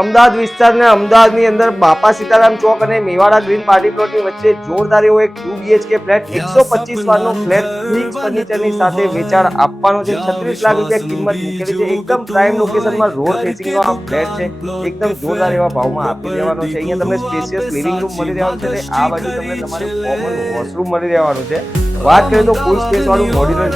અમદાવાદ વિસ્તારના અમદાવાદની અંદર બાપા સીતારામ ચોક અને મેવાડા ગ્રીન પાર્ટી પ્લોટની વચ્ચે જોરદાર એવો એક ટુ બીએચકે ફ્લેટ એકસો પચીસ વારનો ફ્લેટ ફિક્સ ફર્નિચરની સાથે વેચાણ આપવાનો છે. છત્રીસ લાખ રૂપિયા કિંમત મૂકેલી છે. એકદમ પ્રાઇમ લોકેશનમાં રોડ ફેસિંગનો આ ફ્લેટ છે. એકદમ જોરદાર એવા ભાવમાં આપી દેવાનો છે. અહીંયા તમને સ્પેશિયસ લિવિંગ રૂમ મળી રહેવાનું છે અને આ બાજુ તમને તમારું કોમન વોશરૂમ મળી રહેવાનું છે. વાત કરીએ તો ફૂલ સ્પેસ વાળું મોડ્યુલર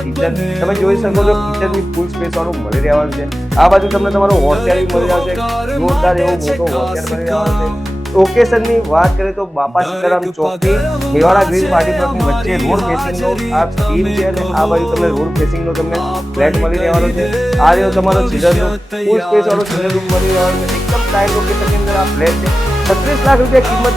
કિચન તમે જોઈ શકો છો કિચનની ફૂલ સ્પેસ વાળું મળી રહેવાનું છે. આ બાજુ તમને તમારો હોસ્ટેલ મળી છે જોરદાર એવો મોટો હોસ્ટેલ મળી રહેવાનું છે. લોકેશનની વાત કરીએ તો બાપા સીતારામ ચોકથી મેવાડા ગ્રીન પાર્ટી પ્લોટની વચ્ચે રોડ ફેસિંગ નો આ સ્કીમ છે અને આ બાજુ તમને રોડ ફેસિંગ નો તમને ફ્લેટ મળી રહેવાનો છે. આ રહ્યો તમારો ચિલ્ડ્રન ફૂલ સ્પેસ વાળો ચિલ્ડ્રન રૂમ મળી રહેવાનો છે. એકદમ ટાઈમ લોકેશનની અંદર આ ફ્લેટ છે. છત્રીસ લાખ રૂપિયા કિંમત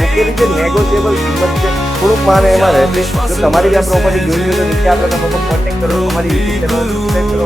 મૂકેલી છે નેગોશિયેબલ કિંમત છે, થોડુંક મારે એમાં રહેશે. જો તમારી બી આ પ્રોપર્ટી જોઈ હોય તો નીચે આપણે તમે કોન્ટેક્ટ કરો, તમારી યુટ્યુબ ચેનલ કરો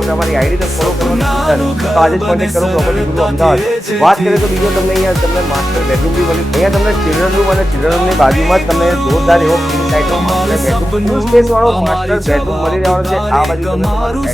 ફોલો કરવાની તો આજે કોન્ટેક્ટ કરો પ્રોપર્ટી ગુરુ અમદાવાદ. વાત કરીએ તો બીજો તમને અહીંયા તમને માસ્ટર બેડરૂમ બી મળી. અહીંયા તમને ચિલ્ડ્રન રૂમ અને ચિલ્ડ્રન રૂમની બાજુમાં જ તમને જોરદાર એવો ફિલ્મ સાઇઝનો માસ્ટર બેડરૂમ સ્પેસ વાળો માસ્ટર બેડરૂમ મળી રહેવાનો છે. આ બાજુ તમને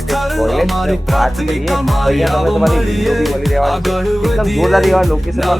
ટોયલેટ વાત કરીએ. અહીંયા તમને તમારી વીડિયો બી મળી રહેવાની એકદમ જોરદાર એવા લોકેશનમાં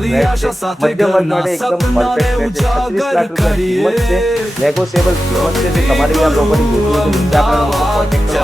મધ્યમ માટે એકદમ પરફેક્ટ છે. છત્રીસ લાખ રૂપિયા કિંમત છે. નેગોશિયેબલ કિંમત છે. જે તમારી આ લોકોની જોઈતી છે આપણે